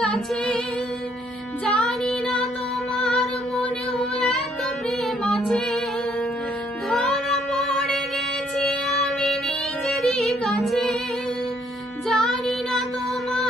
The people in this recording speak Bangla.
কাছে। জানি না তোমার মনেও এত প্রেম আছে। ধরা পড়ে গেছি আমি নিজেরই কাছে। জানি না তোমার